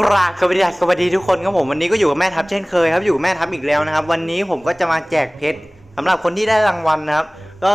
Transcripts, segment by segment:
กราบสวัสดีสวัสดีทุกคนครับผมวันนี้ก็อยู่กับแม่ทัพเช่นเคยครับอยู่แม่ทัพอีกแล้วนะครับ วันนี้ผมก็จะมาแจกเพชรสำหรับคนที่ได้รางวัลนะครับ ก็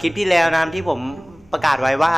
คลิปที่แล้วนะครับที่ผมประกาศไว้ว่า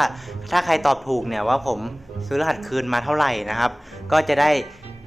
ถ้าใครตอบถูกเนี่ยว่าผมซื้อรหัสคืนมาเท่าไหร่นะครับ ก็จะได้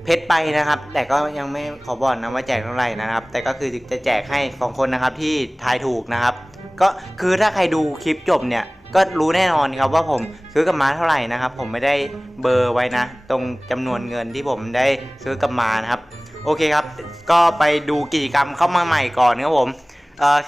เพชรไปนะครับ แต่ก็ยังไม่ขอบอกนะว่าแจกเท่าไหร่นะครับ แต่ก็คือจะแจกให้สองคนนะครับที่ทายถูกนะครับ ก็คือถ้าใครดูคลิปจบเนี่ย ก็รู้แน่นอนครับว่าผมซื้อกับมาเท่าไหร่นะครับ ผมไม่ได้เบอร์ไว้นะ ตรงจำนวนเงินที่ผมได้ซื้อกับมานะครับ โอเคครับ ก็ไปดูกิจกรรมเข้ามาใหม่ก่อนครับผม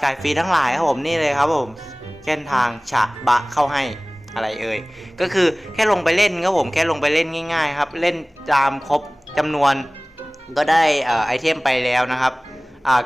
สายฟรีทั้งหลายครับผมนี่เลยครับผมเส้นทางฉะบะเข้าให้อะไรเอ่ยก็คือแค่ลงไปเล่นครับผมแค่ลงไปเล่นง่าย ๆ ครับ เล่นตามครบจำนวนก็ได้อ่อไอเทมไปแล้วนะครับ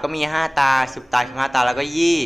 ก็มี 5 ตา 10 ตา15ตาแล้วก็ยี่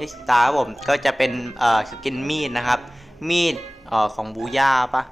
ยี่สิบตาครับผมก็จะเป็นเอ่อสกินมีดนะครับ มีดเอ่อของบูย่าปะ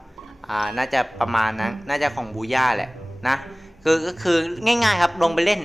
อ่าน่าจะประมาณนั้นน่าจะของบูย่าแหละนะคือก็คือง่ายๆครับลงไปเล่น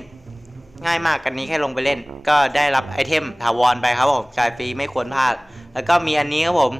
ง่ายมากกันนี้แค่ลงไปเล่น ก็ได้รับไอเทมถาวรไปครับผมจ่ายฟรีไม่ควรพลาด แล้วก็มีอันนี้ครับผม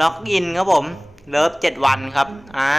ล็อกอินครับผมเลิฟ7วันครับอ่า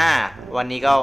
วันนี้ก็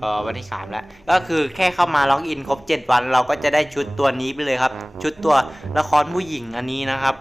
เอ่อวันที่สามแล้ว ก็คือแค่เข้ามาล็อกอินครบ 7 วันเราก็จะได้ชุดตัวนี้ไปเลยครับ ชุดตัวละครผู้หญิงอันนี้นะครับ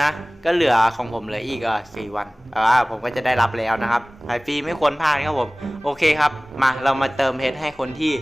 นะ ก็เหลือของผมเหลืออีกอะสี่วันอ่าผมก็จะได้รับแล้วนะครับหายฟรีไม่ควรพลาดครับผม โอเคครับ มาเรามาเติมเพชรให้คนที่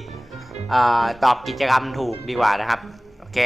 อ่าตอบกิจกรรมถูกดีกว่านะครับ โอเค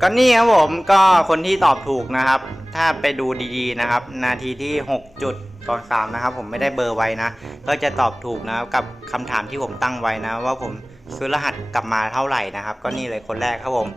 ก็นี่ครับผมก็คนที่ตอบถูกนะครับ ถ้าไปดูดีๆนะครับ นาทีที่ 6 จุดก่อนสามนะครับ ผมไม่ได้เบอร์ไว้นะ ก็จะตอบถูกนะกับคำถามที่ผมตั้งไว้นะ ว่าผมซื้อรหัสกลับมาเท่าไหร่นะครับ ก็นี่เลยคนแรกครับผม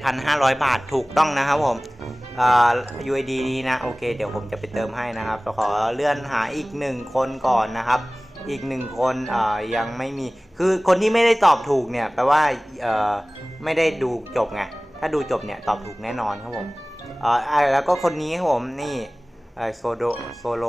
7,500 บาทถูกต้องนะครับผมอ่า UID นี้นะ โอเค เดี๋ยวผมจะไปเติมให้นะครับขอเลื่อนหาอีกหนึ่งคนก่อนนะครับอีกหนึ่งคนยังไม่มี คือคนที่ไม่ได้ตอบถูกเนี่ยแปลว่าไม่ได้ดูจบไง ถ้าดูจบเนี่ยตอบถูกแน่นอนครับผม อ่ออ่าแล้วก็คนนี้ครับผมนี่เอ่อโซโดโซโล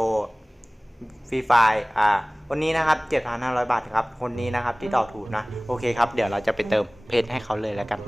ฟรีไฟอ่าคนนี้นะครับ 7,500 บาทครับ คนนี้นะครับที่ต่อถูกนะ โอเคครับ เดี๋ยวเราจะไปเติมเพชรให้เขาเลยแล้วกัน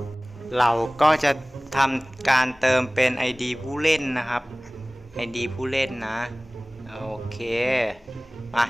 เราก็จะทำการเติมเป็น ID ผู้เล่นนะครับ ID ผู้เล่นนะ โอเค มา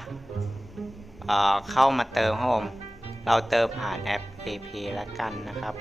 เอ่อเข้ามาเติมครับผม เราเติมผ่านแอป AP แล้วกันนะครับ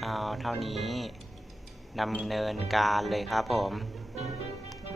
เอาเท่านี้ ดำเนินการเลยครับผม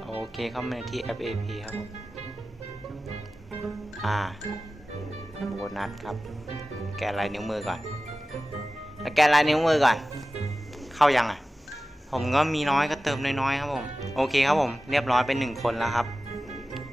โอเคเข้ามาที่แอป AP ครับผม อ่า โบนัสครับ แกะลายนิ้วมือก่อน แล้วแกะลายนิ้วมือก่อน เข้ายังอะ ผมก็มีน้อยก็เติมน้อยๆครับผม โอเคครับผม เรียบร้อยเป็นหนึ่งคนแล้วครับ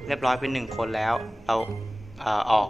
เรียบร้อยเป็นหนึ่งคนแล้ว เราเอ่อออก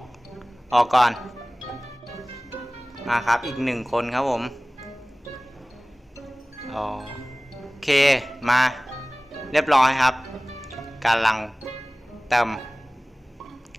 ออกก่อน มาครับ อีกหนึ่งคนครับผม โอเคมาเรียบร้อยครับกำลังเติม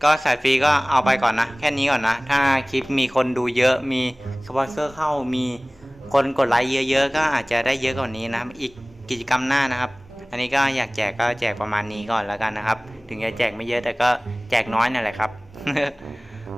ก็สายฟรีก็เอาไปก่อนนะ แค่นี้ก่อนนะ ถ้าคลิปมีคนดูเยอะมีสปอนเซอร์เข้ามีคนกดไลค์เยอะๆ ก็อาจจะได้เยอะกว่านี้นะครับอีกกิจกรรมหน้านะครับ อันนี้ก็อยากแจกก็แจกประมาณนี้ก่อนแล้วกันนะครับ ถึงจะแจกไม่เยอะแต่ก็แจกน้อยนั่นแหละครับ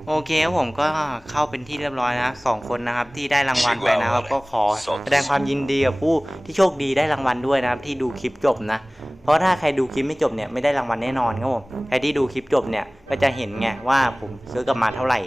โอเคครับผมก็เข้าเป็นที่เรียบร้อยนะสองคนนะครับที่ได้รางวัลไปนะครับ ก็ขอแสดงความยินดีกับผู้ที่โชคดีได้รางวัลด้วยนะครับ ที่ดูคลิปจบนะ เพราะถ้าใครดูคลิปไม่จบเนี่ยไม่ได้รางวัลแน่นอนครับผมใครที่ดูคลิปจบเนี่ยก็จะเห็นไงว่าผมซื้อกลับมาเท่าไหร่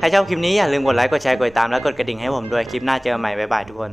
ถ้าชอบคลิปนี้อย่าลืมกดไลค์กดแชร์กดติดตามและกดกระดิ่งให้ผมด้วยคลิปหน้าเจอกันใหม่บ๊ายบายทุกคน